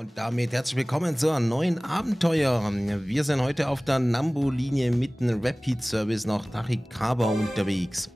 Und damit herzlich willkommen zu einem neuen Abenteuer. Wir sind heute auf der Nambu-Linie mit dem Rapid-Service nach Tachikaba unterwegs.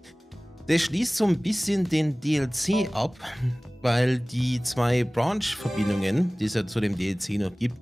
Das schließt so ein bisschen den DLC ab, weil die zwei Branch-Verbindungen, die es ja zu dem DLC noch gibt,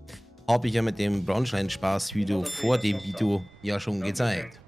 habe ich ja mit dem Branchline-Spaß-Video vor dem Video ja schon gezeigt.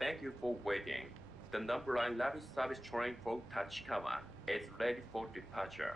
Thank you for waiting. The number line Lapis service train for Tachikawa is ready for departure.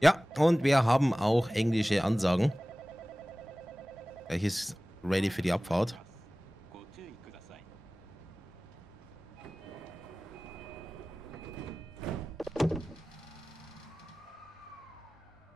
Ja, und wir haben auch englische Ansagen. Welches ready für die Abfahrt?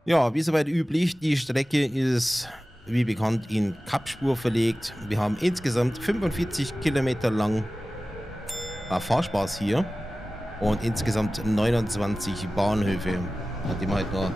Ja, wie soweit üblich, die Strecke ist wie bekannt in Kapspur verlegt. Wir haben insgesamt 45 Kilometer lang Fahrspaß hier und insgesamt 29 Bahnhöfe, an dem halt nur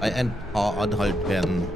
ein paar anhalten werden.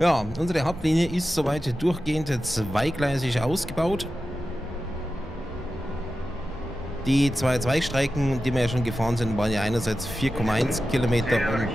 Ja, unsere Hauptlinie ist soweit durchgehend zweigleisig ausgebaut. Die zwei Zweigstrecken, die wir ja schon gefahren sind, waren ja einerseits 4,1 Kilometer und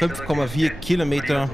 5,4 Kilometer.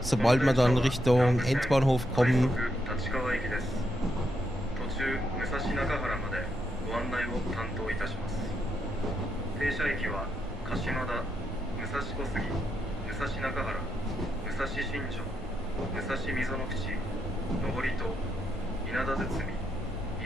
Sobald wir dann Richtung Endbahnhof kommen,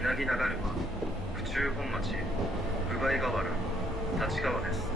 稲城長沼府中本町部外河原立川です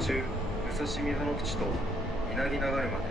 途中武蔵溝の口と稲城長沼で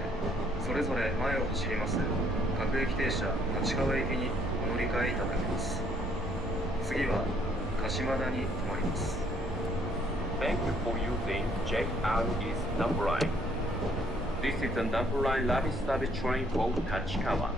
それぞれ前を走ります各駅停車立川駅にお乗り換えいただきます次は鹿島田に停まります Thank you for using JR East number line. This is the number line Lapis service train for Tachikawa.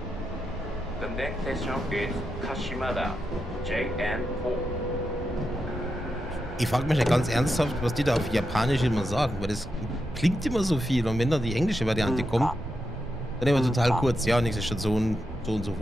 The next station is Kashimada, JN4. Ich frage mich ja ganz ernsthaft, was die da auf Japanisch immer sagen, weil das klingt immer so viel und wenn da die englische Variante kommt, dann immer total kurz. Ja, nächste Station, so und so.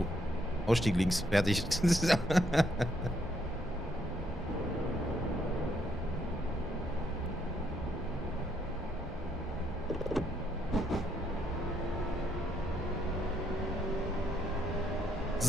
Ausstieg links, fertig.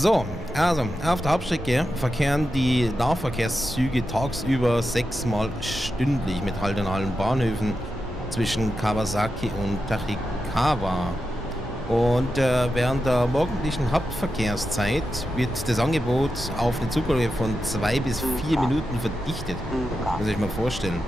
So, also auf der Hauptstrecke verkehren die Nahverkehrszüge tagsüber sechsmal stündlich mit Halt an allen Bahnhöfen zwischen Kawasaki und Tachikawa. Und äh, während der morgendlichen Hauptverkehrszeit wird das Angebot auf eine Zugfolge von zwei bis vier Minuten verdichtet. Muss ich mal vorstellen.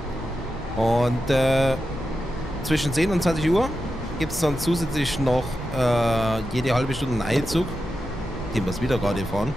Und äh, zwischen 10 und 20 Uhr gibt es dann zusätzlich noch äh, jede halbe Stunde einen Eilzug dem was wieder gerade fahren.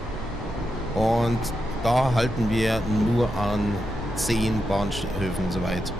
Und da halten wir nur an 10 Bahnhöfen soweit.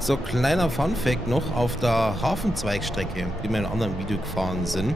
So, kleiner Fun Fact noch, auf der Hafenzweigstrecke, die wir in einem anderen Video gefahren sind,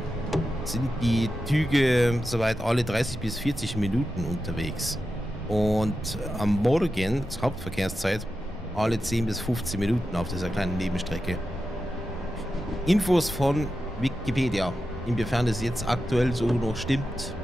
sind die Züge soweit alle 30 bis 40 Minuten unterwegs. Und am Morgen, zur Hauptverkehrszeit, alle 10 bis 15 Minuten auf dieser kleinen Nebenstrecke. Infos von Wikipedia. Inwiefern es jetzt aktuell so noch stimmt,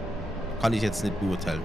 kann ich jetzt nicht beurteilen.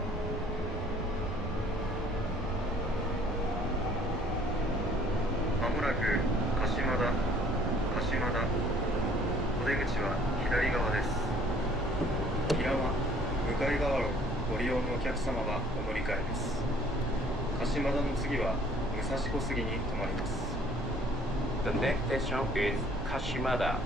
Is Kashimada,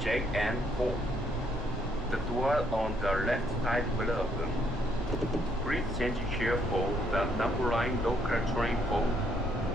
JN4. The door on the left side will open. Please change here for the number line local train for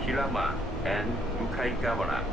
Hirama and Mukaigawara.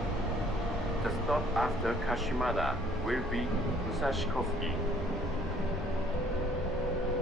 The stop after Kashimada will be Musashikoski.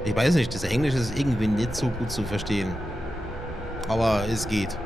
Ich weiß nicht, das Englisch ist irgendwie nicht so gut zu verstehen. Aber es geht.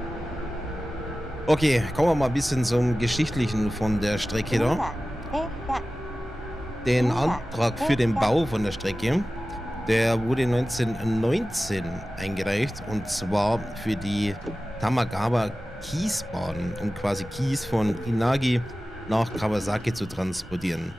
Okay, kommen wir mal ein bisschen zum Geschichtlichen von der Strecke da. Den Antrag für den Bau von der Strecke Der wurde 1919 eingereicht und zwar für die Tamagawa Kiesbahn, um quasi Kies von Inagi nach Kawasaki zu transportieren.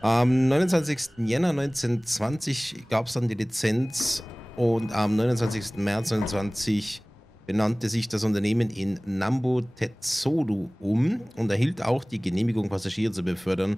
Am 29. Jänner 1920 gab es dann die Lizenz und am 29. März 1920 benannte sich das Unternehmen in Nambo Tetsoru um und erhielt auch die Genehmigung, Passagiere zu befördern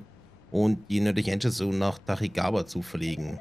und die nördliche Endstation nach Tachigawa zu verlegen.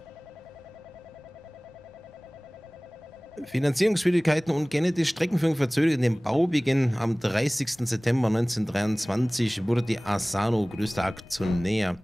Finanzierungsschwierigkeiten und generelle Streckenführung verzögert den Baubeginn. Am 30. September 1923 wurde die Asano größter Aktionär.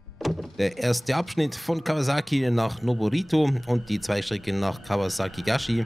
Der erste Abschnitt von Kawasaki nach Noborito und die Zweistrecke nach Kawasaki-Gashi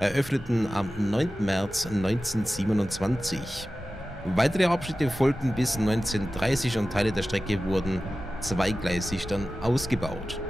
eröffneten am 9. März 1927. Weitere Abschnitte folgten bis 1930 und Teile der Strecke wurden zweigleisig dann ausgebaut.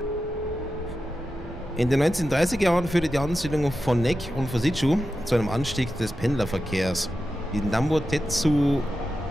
In den 1930er Jahren führte die Ansiedlung von Nek und Fusitsu zu einem Anstieg des Pendlerverkehrs. Die Nambo Tetsu,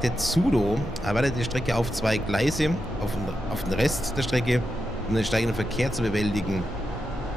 Tetsudo erweiterte die Strecke auf zwei Gleise auf auf den Rest der Strecke, um den steigenden Verkehr zu bewältigen.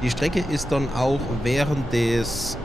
Die Strecke ist dann auch während des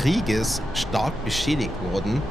Krieges stark beschädigt worden,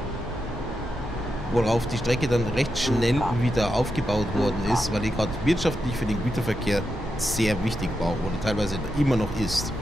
worauf die Strecke dann recht schnell wieder aufgebaut worden ist, weil die gerade wirtschaftlich für den Güterverkehr sehr wichtig war oder teilweise immer noch ist.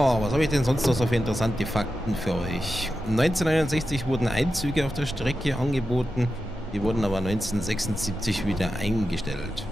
Habe ich denn sonst noch so für interessante Fakten für euch? 1969 wurden Einzüge auf der Strecke angeboten, die wurden aber 1976 wieder eingestellt.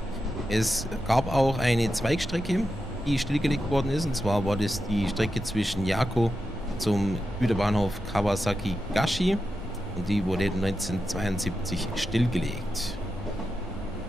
Es gab auch eine Zweigstrecke, die stillgelegt worden ist, und zwar war das die Strecke zwischen Yako zum Güterbahnhof Kawasaki Gashi und die wurde 1972 stillgelegt.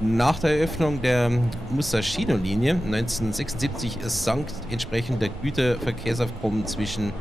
Nach der Eröffnung der Musashino-Linie 1976 sank entsprechend der Güterverkehrsaufkommen zwischen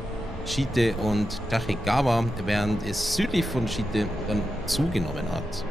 Shite und Tachigawa, während es südlich von Shite dann zugenommen hat.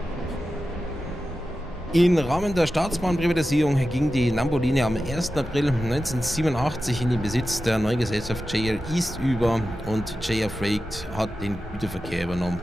Im Rahmen der Staatsbahnprivatisierung ging die Nambo-Linie am 1. April 1987 in den Besitz der neuen Gesellschaft JR East über und JR Freight hat den Güterverkehr übernommen.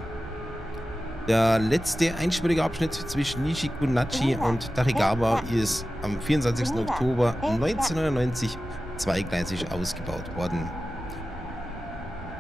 Der letzte einspurige Abschnitt zwischen Nishikunachi und Tachigawa ist am 24. Oktober 1999 zweigleisig ausgebaut worden.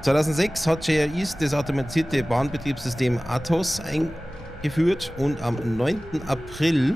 2006 hat JR East das automatisierte Bahnbetriebssystem Atos eingeführt und am 9. April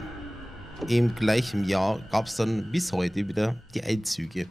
im gleichen Jahr gab es dann bis heute wieder die Einzüge.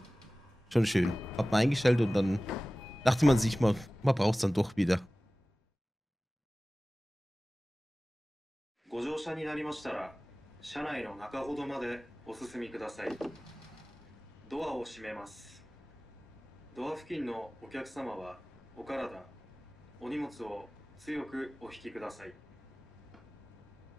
Schon schön. Hat man eingestellt und dann dachte man sich, man, man braucht es dann doch wieder. 車になりましたら車内の中ほどまでお進みくださいドアを閉めますドア付近のお客様はお体お荷物を強くお引きください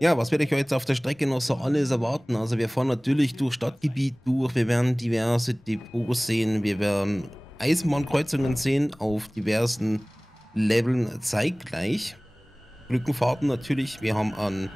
Ja, was werde ich heute auf der Strecke noch so alles erwarten? Also wir fahren natürlich durch Stadtgebiet durch, wir werden diverse Depots sehen, wir werden Eisenbahnkreuzungen sehen auf diversen Leveln zeitgleich. Brückenfahrten natürlich. Wir haben einen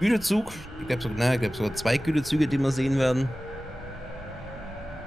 Güterzug. Ich glaube sogar, glaub sogar zwei Güterzüge, die wir sehen werden.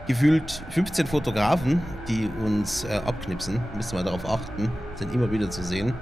Gefühlt 15 Fotografen, die uns äh, abknipsen. Müssen wir darauf achten. Sind immer wieder zu sehen.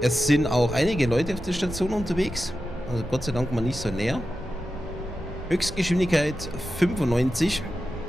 Es sind auch einige Leute auf der Station unterwegs. Also Gott sei Dank mal nicht so näher. Höchstgeschwindigkeit 95,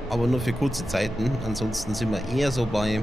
aber nur für kurze Zeiten. Ansonsten sind wir eher so bei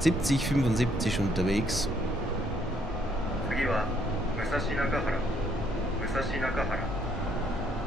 70, 75 unterwegs. 武蔵中原武蔵中原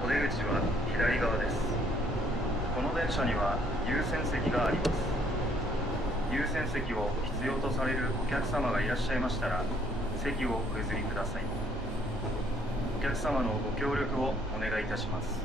お出口は左側ですこの電車には優先席があります優先席を必要とされるお客様がいらっしゃいましたら席をお譲りくださいお客様のご協力をお願いいたします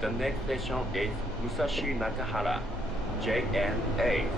The next station is Musashi Nakahara, JN8.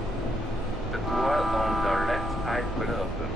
The door on the left side will open.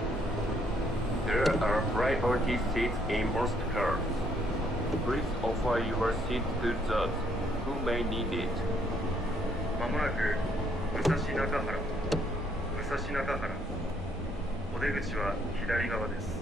There are priority seats in most cars. Please offer your seat to those who may need it. まもなく武蔵中原武蔵中原お出口は左側です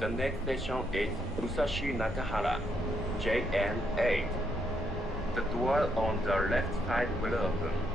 The next station is Musashi Nakahara, JN8. The door on the left side will open.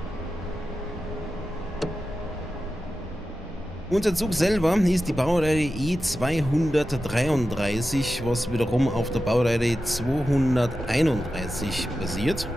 Unser Zug selber ist die Baureihe E233, was wiederum auf der Baureihe 231 basiert.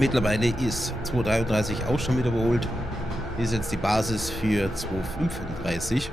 Mittlerweile ist 233 auch schon wieder überholt. Ist jetzt die Basis für 235.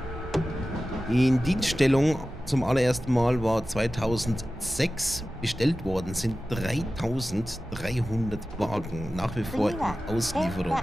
In Dienststellung zum allerersten Mal war 2006 bestellt worden, sind 3300 Wagen nach wie vor in Auslieferung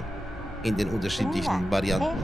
in den unterschiedlichen Varianten.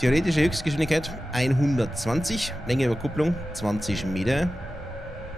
Theoretische Höchstgeschwindigkeit 120, Länge über Kupplung 20 Meter,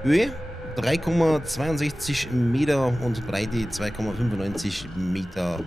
Höhe 3,62 Meter und Breite 2,95 Meter.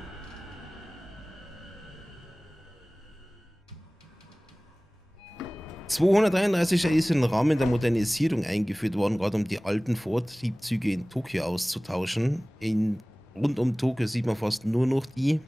...233er ist im Rahmen der Modernisierung eingeführt worden, gerade um die alten Vortriebzüge in Tokio auszutauschen. In, rund um Tokio sieht man fast nur noch die.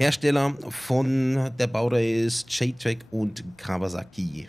Hersteller von der Baureihe ist J-Track und Kawasaki.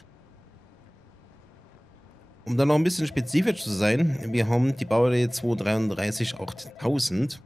Um dann noch ein bisschen spezifisch zu sein, wir haben die Baureihe 233 8000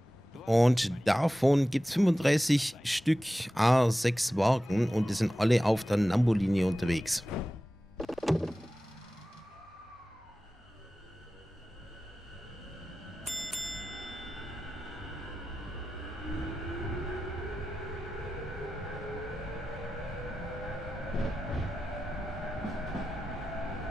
und davon gibt es 35 Stück A6 Wagen und die sind alle auf der Nambo-Linie unterwegs.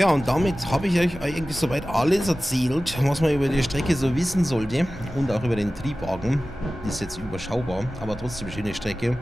Ja, und damit habe ich euch eigentlich soweit alles erzählt, was man über die Strecke so wissen sollte. Und auch über den Triebwagen. Die ist jetzt überschaubar, aber trotzdem eine schöne Strecke.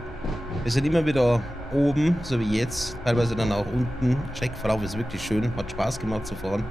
Wir sind immer wieder oben, so wie jetzt. Teilweise dann auch unten. Streckverlauf ist wirklich schön, hat Spaß gemacht zu fahren.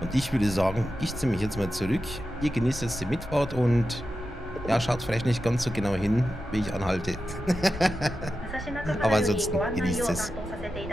Und ich würde sagen, ich ziehe mich jetzt mal zurück. Ihr genießt jetzt die Mitfahrt und ja, schaut vielleicht nicht ganz so genau hin, wie ich anhalte. aber ansonsten genießt es.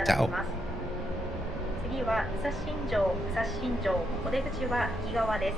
Ciao. 次は武蔵新城武蔵新城お出口は右側です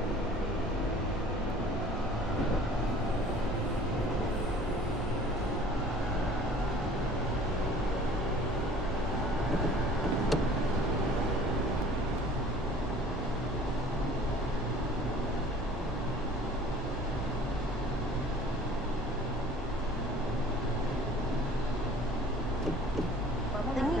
まもなく武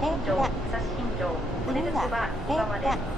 蔵新城武蔵新城お出口は右側で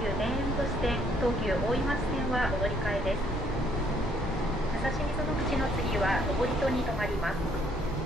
急田園都市線東急大井町線はお乗り換えです。武蔵溝の口の次は上り戸に停まります。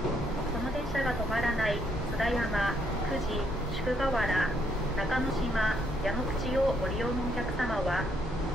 この電車が止まらない津田山久慈宿河原中之島矢野口をご利用のお客様は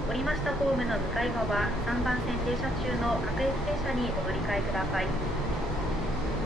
降りましたホームの向かい側3番線停車中の各駅停車にお乗り換えください。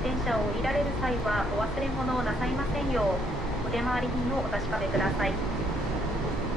電車を降りられる際はお忘れ物をなさいませんようお出回り品をお確かめください。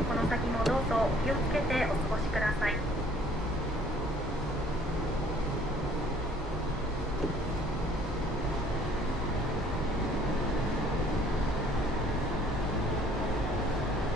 この先もどうぞお気をつけてお過ごしください。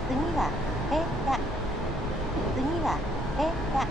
次は停車次は停車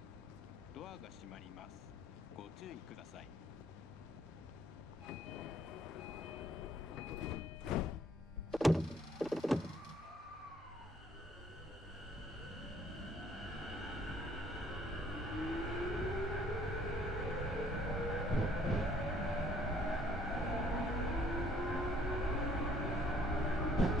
Thank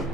you.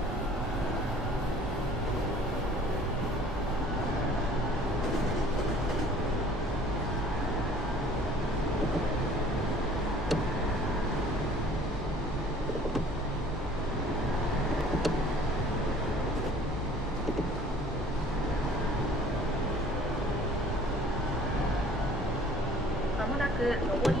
上りと上り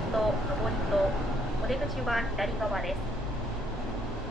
とお出口は左側です。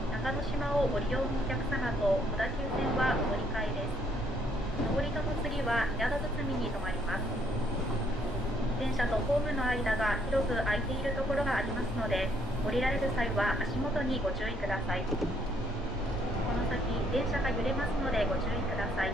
長野島をご利用のお客様と小田急線はお乗り換えです。上りとの次は稲田堤に停まります。電車とホームの間が広く空いているところがありますので降りられる際は足元にご注意ください。この先電車が揺れますのでご注意ください。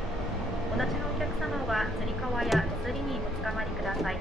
お立ちのお客様はつり革や手すりにおつかまりください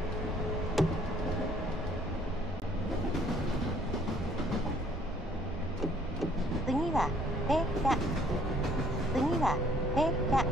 次は停車次は停車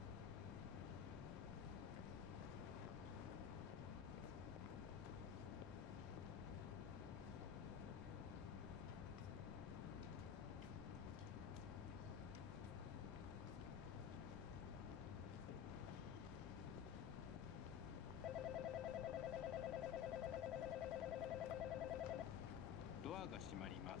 ドアが閉まります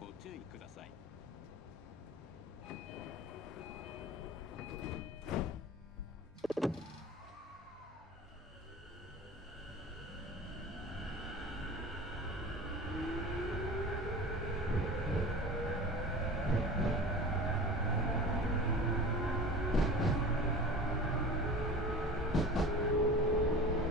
ご注意ください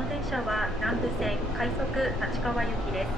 の電車は南武線快速立川行きです。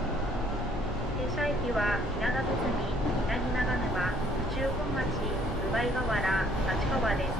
停車駅は稲田堤稲城長沼府中本町分梅河原立川です。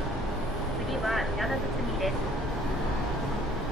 次は稲田堤です。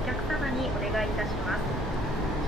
お客様にお願いいたします。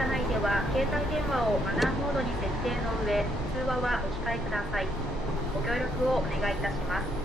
車内では携帯電話をマナーモードに設定の上通話はお控えください。ご協力をお願いいたします。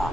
吧。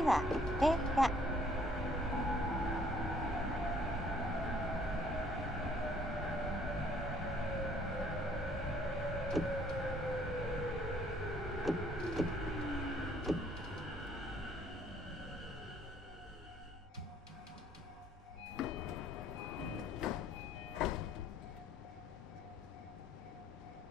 には手が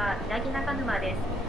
は稲城中沼です。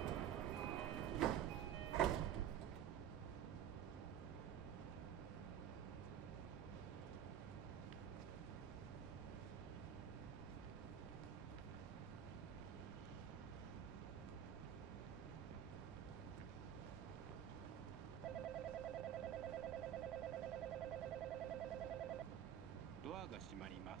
が閉まります。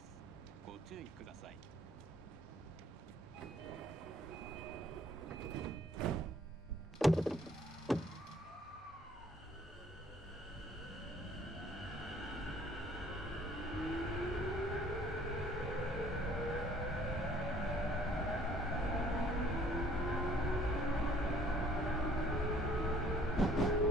ご注意ください。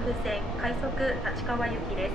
南武線快速立川行きです。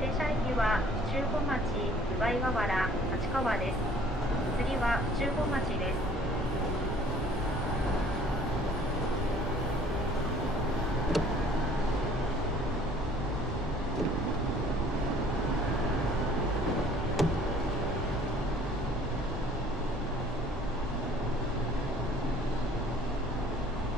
停車駅は府中古町岩井河原立川です。次は府中古町です。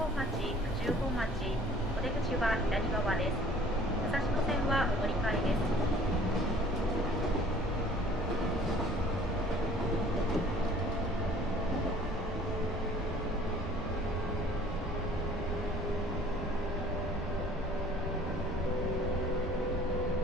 本町府中本町お出口は左側です武蔵野線はお乗り換えです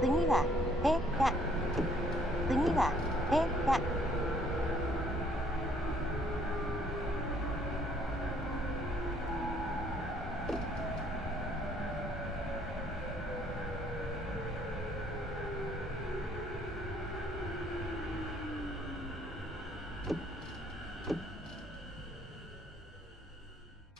次は停車次は停車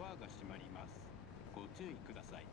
ドアが閉まりますご注意ください。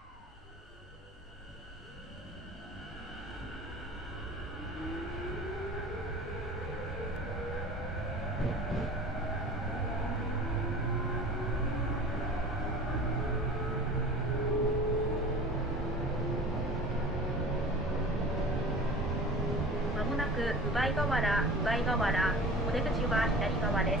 もなく宇倍河原宇倍河原お出口は左側です。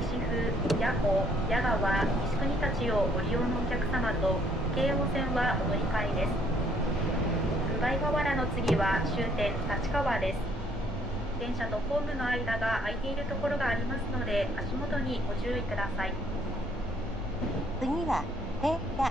石府八尾矢川西国たちをご利用のお客様と京王線はお乗り換えです。宇倍河原の次は終点立川です。電車とホームの間が空いているところがありますので足元にご注意ください。次は停車。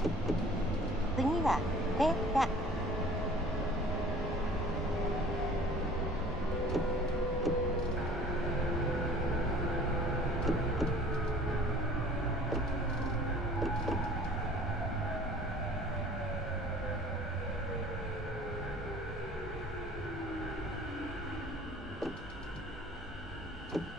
次は停車。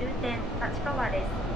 終点立川です。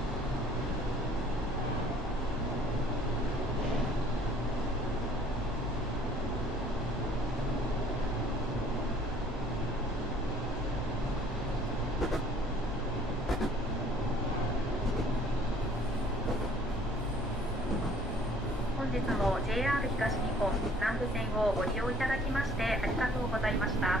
本南部線をご利用いただきましてありがとうございました。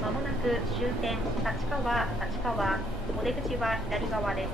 まもなく終点立川立川お出口は左側です。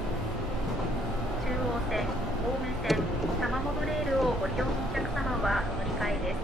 中央線青梅線多摩モノレールをご利用のお客様はお乗り換えです。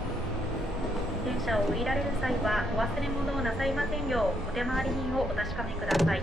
電車を降りられる際はお忘れ物をなさいませんようお手回り人をお確かめください。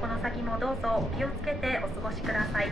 この先もどうぞお気をつけてお過ごしください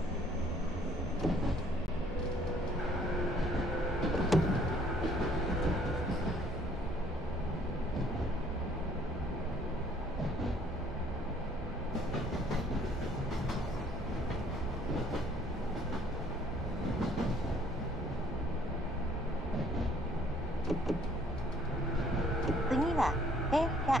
次は停車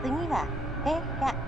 次は停車「